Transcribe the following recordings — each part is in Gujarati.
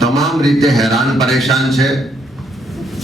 તમામ રીતે હેરાન પરેશાન છે.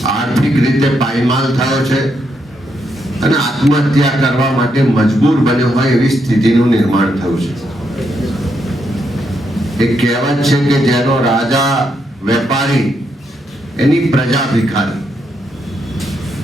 આર્થિક રીતે પાયમાલ થયો છે. અને આત્મહત્યા કરવા માટે મજબૂર બન્યો હોય એવી સ્થિતિનું નિર્માણ થયું છે. એક કહેવત છે કે જેનો રાજા વેપારી એની પ્રજા ભિખારી.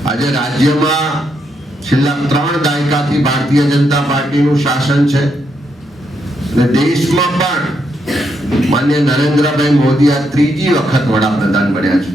આજે રાજ્યમાં છેલ્લા ત્રણ દાયકાથી ભારતીય જનતા પાર્ટીનું શાસન છે. અને દેશમાં પણ માન્ય નરેન્દ્રભાઈ મોદી આ ત્રીજી વખત વડાપ્રધાન બન્યા છે.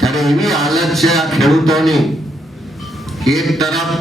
ત્યારે એવી હાલત છે આ ખેડૂતોની એક તરફ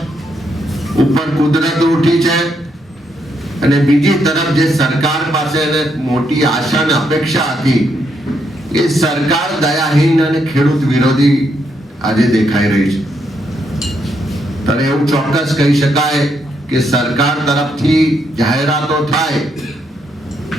ઉપર કુદરત ઉઠી છે અને બીજી તરફ જે સરકાર પાસે મોટી આશા અને અપેક્ષા હતી, એ સરકાર દયાહીન અને ખેડૂત વિરોધી આજે દેખાઈ રહી છે. ત્યારે એવું ચોક્કસ કહી શકાય કે સરકાર તરફથી જાહેરાતો થાય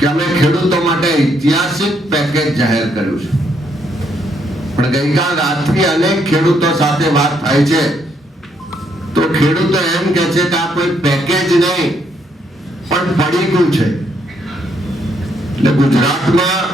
કે અમે ખેડૂતો માટે ઐતિહાસિક પેકેજ જાહેર કર્યું છે. પણ ગઈકાલ રાતથી અનેક ખેડૂતો સાથે વાત થાય છે. તો ખેડૂતો એમ કે છે કે આ કોઈ પેકેજ નહીં, પણ પડીકું છે. એટલે ગુજરાતમાં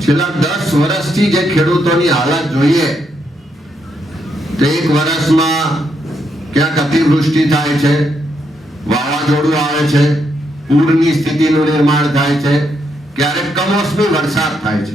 છેલ્લા દસ વર્ષથી જે ખેડૂતોની હાલત જોઈએ, તો એક વર્ષમાં ક્યાંક અતિવૃષ્ટિ થાય છે, વાવાઝોડું આવે છે પૂરની સ્થિતિનું નિર્માણ થાય છે, ક્યારેક કમોસમી વરસાદ થાય છે.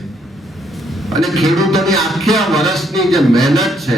અને ખેડૂતોની આખા વર્ષની જે મહેનત છે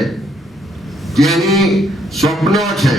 જેની સ્વપ્નો છે,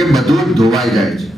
એ બધું ધોવાઈ જાય છે.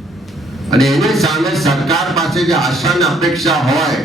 અને એની સામે સરકાર પાસે જે આશા અને અપેક્ષા હોય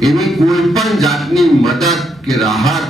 એની કોઈ પણ જાતની મદદ કે રાહત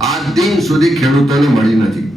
આજ દિન સુધી ખેડૂતોને મળી નથી.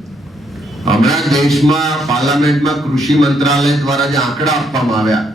હમણાં દેશમાં પાર્લામેન્ટમાં કૃષિ મંત્રાલય દ્વારા જે આંકડા આપવામાં આવ્યા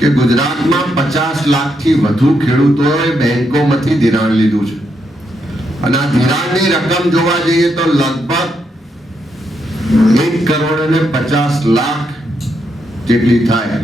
કે ગુજરાતમાં પચાસ લાખથી વધુ ખેડૂતોએ બેંકોમાંથી ધિરાણ લીધું છે. અને આ ધિરાણની રકમ જોવા જઈએ તો લગભગ એક કરોડ અને પચાસ લાખ જેટલી થાય.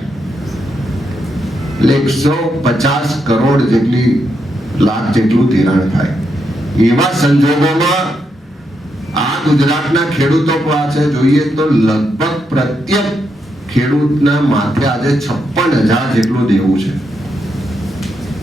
એકસો પચાસ કરોડ જેટલી લાખ જેટલું ધિરાણ થાય. એવા સંજોગોમાં આ ગુજરાતના ખેડૂતો પાસે જોઈએ તો લગભગ પ્રત્યેક ખેડૂતના માથે આજે છપ્પન હજાર જેટલું દેવું છે.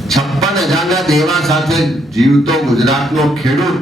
છપ્પન હજારના દેવા સાથે જીવતો ગુજરાતનો ખેડૂત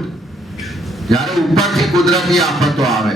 જ્યારે ઉપરથી કુદરતી આફતો આવે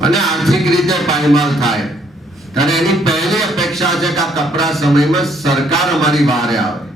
અને આર્થિક રીતે પાયમાલ થાય, ત્યારે એની પહેલી અપેક્ષા છે કે આ કપરા સમયમાં સરકાર અમારી વારે આવે.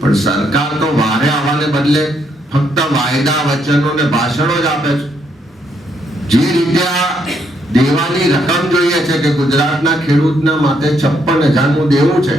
પણ સરકાર તો વારે આવવાને બદલે ફક્ત વાયદા, વચનો ને ભાષણો જ આપે છે. જે રીતે આ દેવાની રકમ જોઈએ છે કે ગુજરાતના ખેડૂતના માથે છપ્પન હજારનું દેવું છે.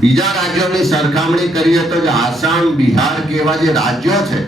બીજા રાજ્યોની સરખામણી કરીએ તો આસામ, બિહાર કેવા જે રાજ્યો છે,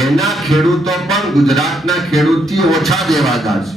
એના ખેડૂતો પણ ગુજરાતના ખેડૂતથી ઓછા દેવાદાર છે.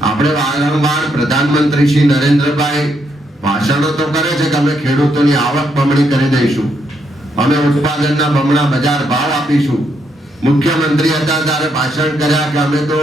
આપણે વારંવાર પ્રધાનમંત્રી શ્રી નરેન્દ્રભાઈ ભાષણો તો કરે છે કે અમે ખેડૂતોની આવક બમણી કરી દઈશું. અમે ઉત્પાદનના બમણા બજાર ભાવ આપીશું. મુખ્યમંત્રી હતા ત્યારે ભાષણ કર્યા કે અમે તો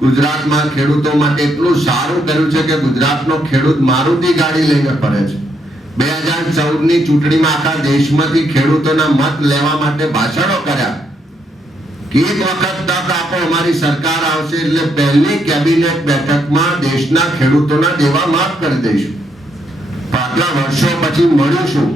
ગુજરાતમાં ખેડૂતો માટે એટલું સારું કર્યું છે કે ગુજરાતનો ખેડૂત મારુતિ ગાડી લઈને ફરે છે. બે હજાર ચૌદની ચૂંટણીમાં આખા દેશમાંથી ખેડૂતોના મત લેવા માટે ભાષણો કર્યા. એક વખત તક આપો, અમારી સરકાર આવશે એટલે પહેલી કેબિનેટ બેઠકમાં દેશના ખેડૂતોના દેવા માફ કરી દઈશું. પાછલા વર્ષો પછી મળ્યું છું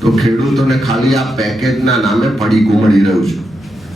તો ખેડૂતોને ખાલી આ પેકેજના નામે પડી મળી રહ્યું છે.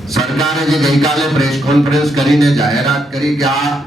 સરકારે જે ગઈકાલે પ્રેસ કોન્ફરન્સ કરીને જાહેરાત કરી કે આ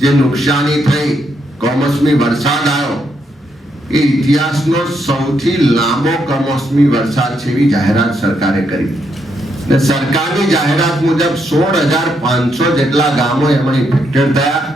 જે નુકસાની થઈ, કમોસમી વરસાદ આવ્યો, એ ઇતિહાસનો સૌથી લાંબો કમોસમી વરસાદ છે એવી જાહેરાત સરકારે કરી. ને સરકારની જાહેરાત મુજબ સોળ હજાર પાંચસો જેટલા ગામો એમાં ઇફેક્ટેડ થયા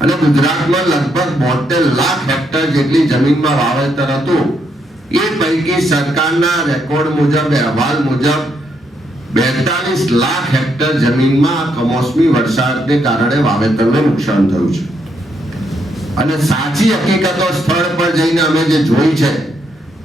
અને ગુજરાતમાં લગભગ બોતેર લાખ હેક્ટર જેટલી જમીનમાં વાવેતર હતું. એ પૈકી સરકારના રેકોર્ડ મુજબ, અહેવાલ મુજબ બેતાલીસ લાખ હેક્ટર જમીનમાં કમોસમી વરસાદને કારણે વાવેતરને નુકસાન થયું છે. અને સાચી હકીકતો સ્થળ પર જઈને અમે જે જોઈ છે,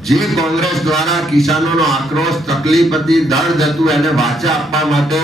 જે કોંગ્રેસ દ્વારા કિસાનોનો આક્રોશ, તકલીફ હતી, દર્દ હતું, એને વાચા આપવા માટે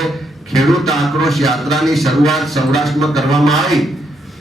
ખેડૂત આક્રોશ યાત્રાની શરૂઆત સૌરાષ્ટ્રમાં કરવામાં આવી.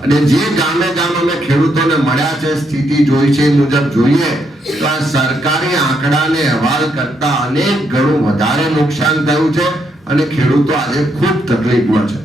અને જે ગામે ગામ અમે ખેડૂતોને મળ્યા છે, સ્થિતિ જોઈ છે, એ મુજબ જોઈએ. આ સરકારી આંકડાને અહેવાલ કરતા અનેક ગણું વધારે નુકસાન થયું છે અને ખેડૂતો આજે ખૂબ તકલીફમાં છે.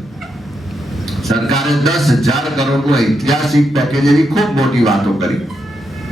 સરકારે દસ હજાર કરોડનું ઐતિહાસિક પેકેજ એવી ખૂબ મોટી વાતો કરી.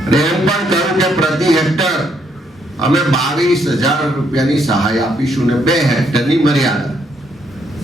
અને એમ પણ કહ્યું કે પ્રતિ હેક્ટર અમે બાવીસ હજાર રૂપિયાની સહાય આપીશું ને બે હેક્ટરની મર્યાદા.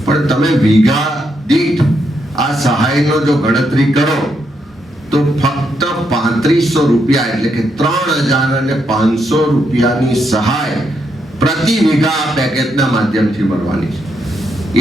પણ તમે વીઘા દીઠ આ સહાયનો જો ગણતરી કરો તો ફક્ત પાંત્રીસો રૂપિયા એટલે કે ત્રણ હજાર અને પાંચસો રૂપિયાની સહાય પ્રતિ વીઘા પેકેજના માધ્યમથી મળવાની છે.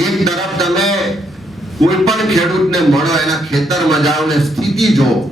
એક તરફ તમે કોઈ પણ ખેડૂતને મળો, એના ખેતર મજાઓને સ્થિતિ જુઓ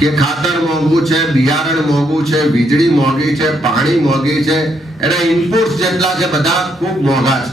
કે ખાતર મોંઘું છે, બિયારણ મોંઘું છે, વીજળી મોંઘી છે, પાણી મોંઘી છે, એના ઇનપુટ્સ જેટલા છે બધા ખૂબ મોંઘા છે.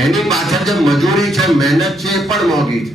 એની પાછળ જે મજૂરી છે, મહેનત છે, એ પણ મોંઘી છે.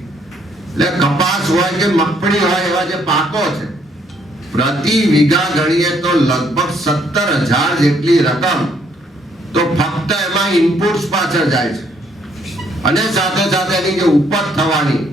એટલે કપાસ હોય કે મગફળી હોય એવા જે પાકો છે, પ્રતિ વીઘા ગણીએ તો લગભગ સત્તર હજાર જેટલી રકમ તો ફક્ત એમાં ઇનપુટ્સ પાછળ જાય છે. અને સાથે સાથે એની જે ઉપજ થવાની,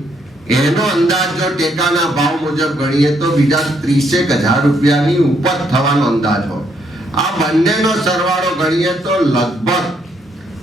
એનો અંદાજ જો ટેકાના ભાવ મુજબ ગણીએ તો બીજા ત્રીસેક હજાર રૂપિયાની ઉપજ થવાનો અંદાજ હોય. આ બંનેનો સરવાળો ગણીએ તો લગભગ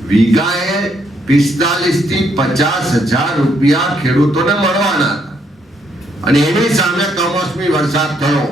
વીઘાએ પિસ્તાલીસથી પચાસ હજાર રૂપિયા ખેડૂતોને મળવાના. અને એની સામે કમોસમી વરસાદ થયો.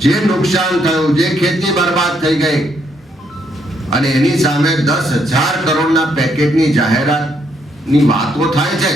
જે નુકસાન થયું, જે ખેતી બરબાદ થઈ ગઈ, અને એની સામે દસ હજાર કરોડના પેકેજની જાહેરાતની વાતો થાય છે.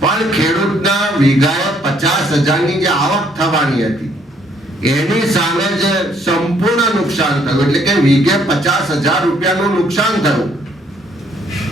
પણ ખેડૂતના વીઘાએ પચાસ હજારની જે આવક થવાની હતી, એની સામે જે સંપૂર્ણ નુકસાન થયું, એટલે કે વીઘે પચાસ હજાર રૂપિયાનું નુકસાન થયું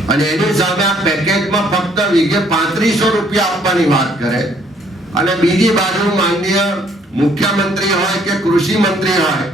અને એની સામે આ પેકેજમાં ફક્ત વીઘે પાંત્રીસો રૂપિયા આપવાની વાત કરે. અને બીજી બાજુ માનનીય મુખ્યમંત્રી હોય કે કૃષિ મંત્રી હોય,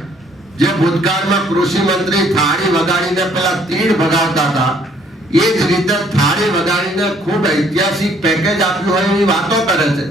જે ભૂતકાળમાં કૃષિ મંત્રી થાળી વગાડીને પેલા તીડ ભગાવતા હતા, એ જ રીતે થાળી વગાડીને ખૂબ ઐતિહાસિક પેકેજ આપ્યું હોય એવી વાતો કરે છે.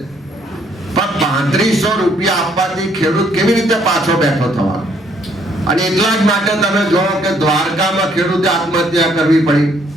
પણ પાંત્રીસો રૂપિયા આપવાથી ખેડૂત કેવી રીતે પાછો બેઠો થવાનો? અને એટલા જ માટે તમે જોવો કે દ્વારકામાં ખેડૂતે આત્મહત્યા કરવી પડી.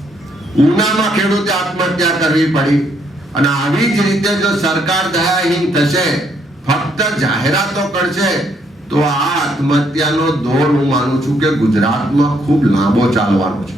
ઉનામાં ખેડૂતે આત્મહત્યા કરવી પડી. અને આવી જ રીતે જો સરકાર દયાહીન થશે, ફક્ત જાહેરાતો કરશે, તો આ આત્મહત્યાનો દોર હું માનું છું કે ગુજરાતમાં ખૂબ લાંબો ચાલવાનો છે.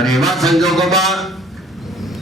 અને એવા સંજોગોમાં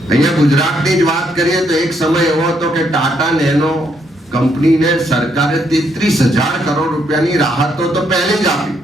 અહીંયા ગુજરાતની જ વાત કરીએ તો એક સમય એવો હતો કે ટાટા નેનો કંપનીને સરકારે તેત્રીસ હજાર કરોડ રૂપિયાની રાહતો તો પહેલી જ આપી.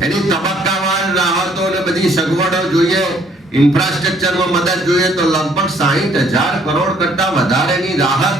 એની તબક્કાવાર રાહતો અને બધી સગવડો જોઈએ ઇન્ફ્રાસ્ટ્રક્ચરમાં મદદ જોઈએ તો લગભગ સાહીઠ હજાર કરોડ કરતા વધારેની રાહત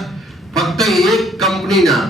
ફક્ત એક કંપનીના.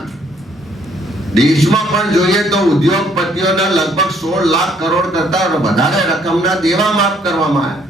દેશમાં પણ જોઈએ તો ઉદ્યોગપતિઓના લગભગ સોળ લાખ કરોડ કરતા વધારે રકમના દેવા માફ કરવામાં આવ્યા.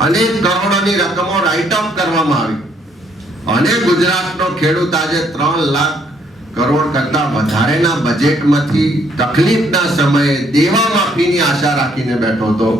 અનેક કરોડોની રકમો રાઇટ ઓફ કરવામાં આવી. અને ગુજરાતનો ખેડૂત આજે ત્રણ લાખ કરોડ કરતા વધારેના બજેટમાંથી તકલીફના સમયે દેવા માફીની આશા રાખીને બેઠો હતો.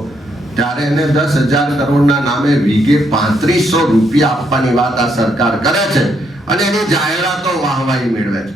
ત્યારે એને દસ હજાર કરોડના નામે વીઘે પાંત્રીસો રૂપિયા આપવાની વાત આ સરકાર કરે છે અને એની જાહેરાતો વાહવાહી મેળવે છે.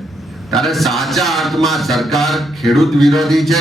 ત્યારે સાચા અર્થમાં સરકાર ખેડૂત વિરોધી છે.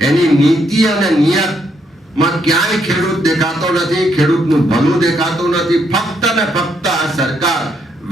એની નીતિ અને નિયતમાં ક્યાંય ખેડૂત દેખાતો નથી, ખેડૂતનું ભલું દેખાતું નથી. ફક્ત ને ફક્ત આ સરકાર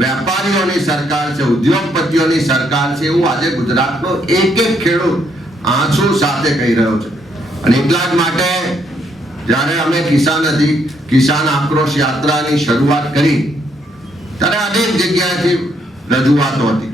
વેપારીઓની સરકાર છે, ઉદ્યોગપતિઓની સરકાર છે એવું આજે ગુજરાતનો એક એક ખેડૂત આંસુ સાથે કહી રહ્યો છે. અને એટલા જ માટે જ્યારે અમે કિસાન હતી, કિસાન આક્રોશ યાત્રાની શરૂઆત કરી, ત્યારે અનેક જગ્યાએથી રજૂઆતો હતી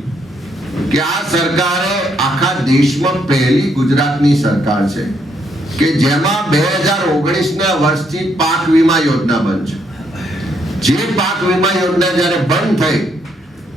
કે આ સરકારે આખા દેશમાં પહેલી ગુજરાતની સરકાર છે કે જેમાં બે હજાર ઓગણીસના વર્ષથી પાક વીમા યોજના બંધ છે. જે પાક વીમા યોજના જ્યારે બંધ થઈ,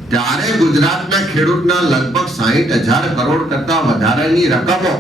ત્યારે ગુજરાતના ખેડૂતના લગભગ સાહીઠ હજાર કરોડ કરતા વધારાની રકમો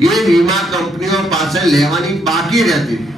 એ વીમા કંપનીઓ પાસે લેવાની બાકી રહેતી.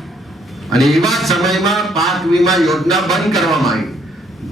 અને એવા સમયમાં પાક વીમા યોજના બંધ કરવામાં આવી.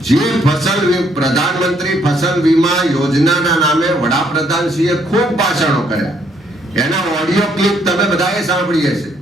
જે ફસલ પ્રધાનમંત્રી ફસલ વીમા યોજનાના નામે વડાપ્રધાનશ્રીએ ખૂબ ભાષણો કર્યા. એના ઓડિયો ક્લિપ તમે બધાએ સાંભળી હશે.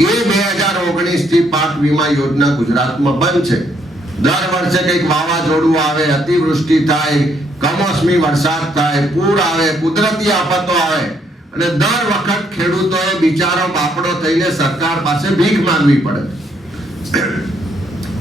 એ બે હજાર ઓગણીસથી પાક વીમા યોજના ગુજરાતમાં બંધ છે. દર વર્ષે કંઈક વાવાઝોડું આવે, અતિવૃષ્ટિ થાય, કમોસમી વરસાદ થાય, પૂર આવે, કુદરતી આફતો આવે. અને દર વખત ખેડૂતોએ બિચારો બાપડો થઈને સરકાર પાસે ભીખ માંગવી પડે.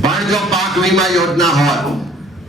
પણ જો પાક વીમા યોજના હોય,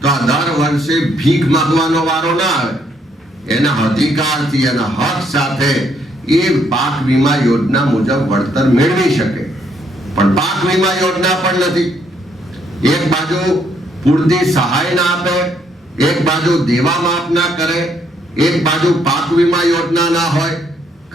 તો દર વર્ષે ભીખ માંગવાનો વારો ના આવે. એના અધિકારથી એના હક સાથે એ પાક વીમા યોજના મુજબ વળતર મેળવી શકે. પણ પાક વીમા યોજના પણ નથી. એક બાજુ પૂરતી સહાય ના આપે, એક બાજુ દેવા માફ ના કરે, એક બાજુ પાક વીમા યોજના ના હોય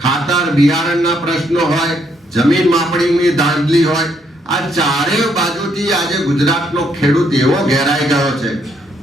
ખાતર, બિયારણના પ્રશ્નો હોય, જમીન માપણીની ધાંધલી હોય, આ ચારેય બાજુથી આજે ગુજરાતનો ખેડૂત એવો ઘેરાઈ ગયો છે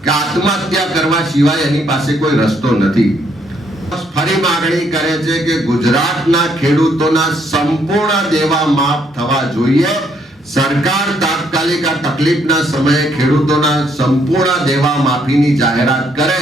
કે આત્મહત્યા કરવા સિવાય એની પાસે કોઈ રસ્તો નથી. ફરી માગણી કરે છે કે ગુજરાતના ખેડૂતોના સંપૂર્ણ દેવા માફ થવા જોઈએ. સરકાર તાત્કાલિક આ તકલીફના સમયે ખેડૂતોના સંપૂર્ણ દેવા માફીની જાહેરાત કરે.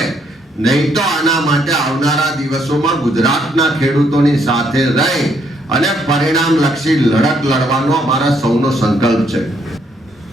નહીં તો આના માટે આવનારા દિવસોમાં ગુજરાતના ખેડૂતોની સાથે રહી અને પરિણામલક્ષી લડત લડવાનો અમારા સૌનો સંકલ્પ છે.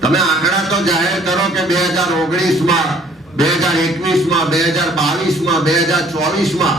તમે આંકડા તો જાહેર કરો કે બે હજાર ઓગણીસમાં, બે હજાર એકવીસમાં, બે હજાર બાવીસમાં, બે હજાર ચોવીસમાં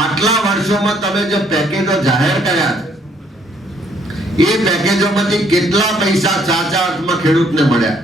આટલા વર્ષોમાં તમે જે પેકેજો જાહેર કર્યા છે, એ પેકેજોમાંથી કેટલા પૈસા સાચા અર્થમાં ખેડૂતને મળ્યા?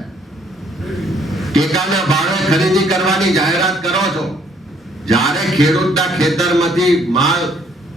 ટેકાના ભાવે ખરીદી કરવાની જાહેરાત કરો છો. જ્યારે ખેડૂતના ખેતરમાંથી માલ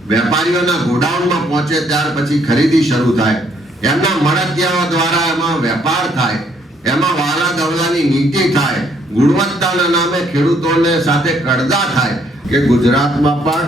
વેપારીઓના ગોડાઉનમાં પહોંચે ત્યાર પછી ખરીદી શરૂ થાય. એમના મળતિયાઓ દ્વારા એમાં વેપાર થાય. એમાં વાલા દવલાની નીતિ થાય. ગુણવત્તાના નામે ખેડૂતોને સાથે કડદા થાય. કે ગુજરાતમાં પણ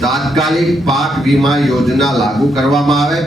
તાત્કાલિક પાક વીમા યોજના લાગુ કરવામાં આવે.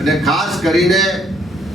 અને ખાસ કરીને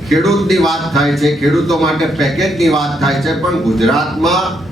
ખેડૂતની વાત થાય છે. ખેડૂતો માટે પેકેજની વાત થાય છે. પણ ગુજરાતમાં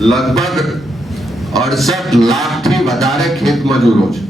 લગભગ અડસઠ લાખથી વધારે ખેત મજૂરો છે.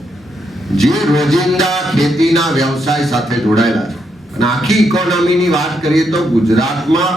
જે રોજિંદા ખેતીના વ્યવસાય સાથે જોડાયેલા છે. અને આખી ઇકોનોમીની વાત કરીએ તો ગુજરાતમાં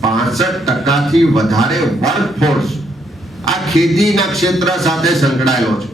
પાસઠ ટકાથી વધારે વર્કફોર્સ આ ખેતીના ક્ષેત્ર સાથે સંકળાયેલો છે.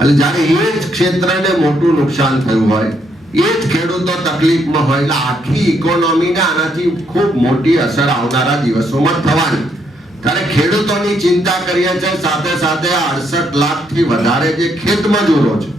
એટલે જ્યારે એ જ ક્ષેત્રને મોટું નુકસાન થયું હોય, એ જ ખેડૂતો તકલીફમાં હોય, એટલે આખી ઇકોનોમીને આનાથી ખૂબ મોટી અસર આવનારા દિવસોમાં થવાની. ત્યારે ખેડૂતોની ચિંતા કરીએ છીએ, સાથે સાથે અડસઠ લાખથી વધારે જે ખેત મજૂરો છે,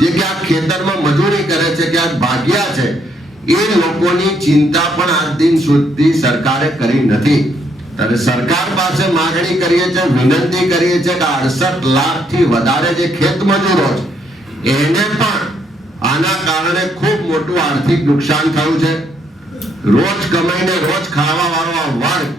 જે ક્યાંક ખેતરમાં મજૂરી કરે છે ક્યાંક ભાગ્યા છે, એ લોકોની ચિંતા પણ આજ દિન સુધી સરકારે કરી નથી. ત્યારે સરકાર પાસે માંગણી કરીએ છીએ, વિનંતી કરીએ છીએ કે અડસઠ લાખથી વધારે જે ખેત મજૂરો છે, એને પણ આના કારણે ખૂબ મોટું આર્થિક નુકસાન થયું છે. રોજ કમાઈને રોજ ખાવા વાળો આ વર્ગ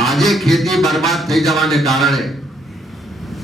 આજે ખેતી બરબાદ થઈ જવાને કારણે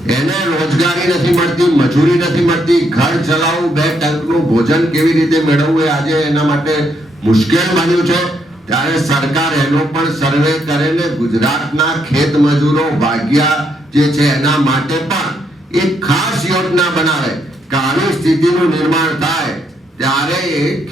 એને રોજગારી નથી મળતી, મજૂરી નથી મળતી, ઘર ચલાવવું બે ટંકનું ભોજન કેવી રીતે મેળવવું એ આજે એના માટે મુશ્કેલ બન્યું છે. ત્યારે સરકાર એનો પણ સર્વે કરે ને ગુજરાતના ખેત મજૂરો ભાગ્યા જે છે એના માટે પણ એક ખાસ યોજના બનાવે. કે આવી સ્થિતિનું નિર્માણ થાય ત્યારે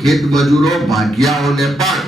ખેત મજૂરો ભાગ્યાઓને પણ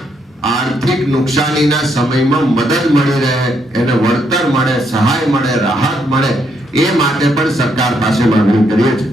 આર્થિક નુકસાનીના સમયમાં મદદ મળી રહે, એને વળતર મળે, સહાય મળે, રાહત મળે, એ માટે પણ સરકાર પાસે માંગણી કરીએ છીએ.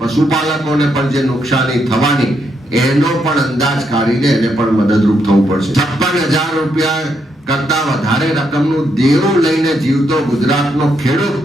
પશુપાલકોને પણ જે નુકસાની થવાની, એનો પણ અંદાજ કાઢીને એને પણ મદદરૂપ થવું પડશે. છપ્પન હજાર રૂપિયા કરતા વધારે રકમનું દેવું લઈને જીવતો ગુજરાતનો ખેડૂત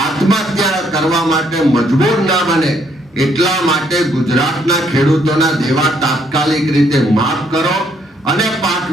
આત્મહત્યા કરવા માટે મજબૂર ના બને, એટલા માટે ગુજરાતના ખેડૂતોના દેવા તાત્કાલિક રીતે માફ કરો અને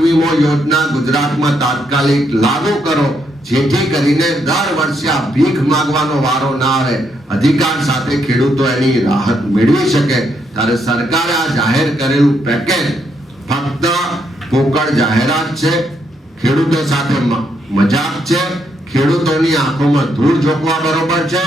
વીમો યોજના ગુજરાતમાં તાત્કાલિક લાગુ કરો જેથી કરીને દર વર્ષે આ ભીખ માંગવાનો વારો ના આવે. અધિકાર સાથે ખેડૂતો એની રાહત મેળવી શકે. ત્યારે સરકારે આ જાહેર કરેલું પેકેજ ફક્ત પોકળ જાહેરાત છે, ખેડૂતો સાથે મજાક છે, ખેડૂતોની આંખોમાં ધૂળ ઝોકવા બરોબર છે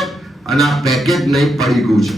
અને આ પેકેજ નહીં પડી ગયું છે.